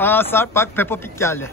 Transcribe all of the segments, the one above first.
Aa Sarp bak Peppa Pig geldi.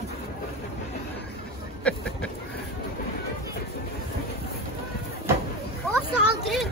O saldırıyor.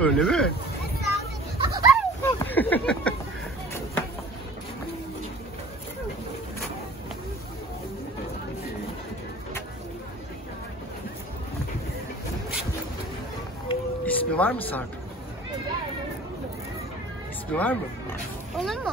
Öyle mi? İsmi var mı Sarp? İsmi var mı? Olur mu?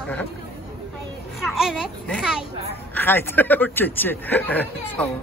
Evet. Ne? Hayır. Haydi o keçi. tamam.